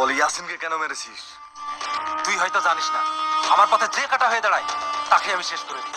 বল ইয়াসিনকে কেন মেরেছিস? তুই হয়তো জানিস না। আমার পথে যে কাটা হয়ে দাঁড়ায়, তাকে আমি শেষ করে দিই।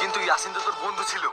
কিন্তু ইয়াসিন তো তোর বন্ধু ছিল।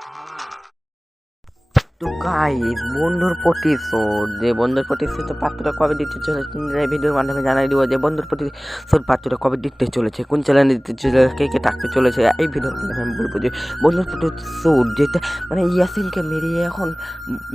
তো গাইস বন্ধুর প্রতিশোধ যে বন্ধুর প্রতিশোধ পাত্রটা কবে দিতে চলেছে ভিডিওর মাধ্যমে জানাই দিব যে বন্ধুর প্রতিশোধ পাত্রটা কবে দিতে চলেছে, কোন চ্যানেলে দিতে চলেছে, কে কে থাকতে চলেছে, এই ভিডিওর মাধ্যমে আমি বলব যে বন্ধুর প্রতিশোধ যেটা মানে ইয়াসিনকে মেরিয়ে এখন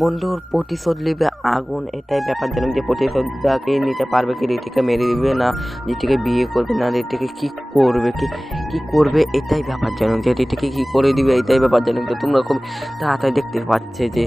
বন্ধুর প্রতিশোধ নেবে আগুন, এটাই ব্যাপার ব্যাপারজনক যে প্রতিশোধটাকে নিতে পারবে, কি রীতিকে মেরে দিবে না রীতিকে বিয়ে করবে না রীতিকে কি করবে? কি, কী করবে? এটাই ব্যাপার ব্যাপারজনক যে থেকে কী করে দিবে? এটাই ব্যাপার ব্যাপারজনক যে তোমরা খুব তাড়াতাড়ি দেখতে পাচ্ছে যে,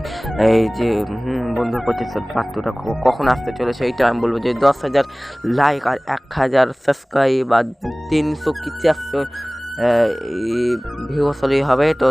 এই যে বন্ধুর প্রতিশোধ পাত্রটা কখন আসতে চলেছে? এইটা আমি বলব যে দশ হাজার লাইক আর এক হাজার সাবস্ক্রাইব আর তিনশো কি চারশো ভিউ হলেই হবে। তো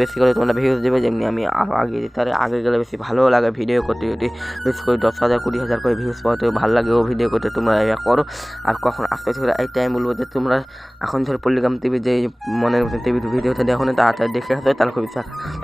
বেশি করে তোমরা ভিউজ দেবে যেমনি আমি আরও আগে পারি আগে গেলে বেশি ভালো লাগে ভিডিও করতে যদি বেশি করে দশ হাজার, কুড়ি হাজার করে ভিউজ পাওয়াতে ভালো লাগে ও ভিডিও করতে, তোমরা এটা করো। আর কখন আসতে চলে এই টাইম বলব যে তোমরা এখন ধরো পল্লিগ্রাম টিভি যে মনের টিভির ভিডিওটা দেখো না, তাড়াতাড়ি দেখে আসবে তাহলে খুবই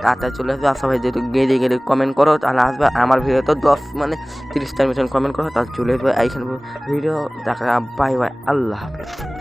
তাড়াতাড়ি চলে আসবে। আর সবাই যেহেতু গেলে গেলে কমেন্ট করো, তাহলে আসবে। আমার ভিডিও তো দশ মানে তিরিশটার মিশন কমেন্ট করো, তাহলে চলে আসবে। এইখানে ভিডিও দেখা বাই বাই আল্লাহ হাফেজ।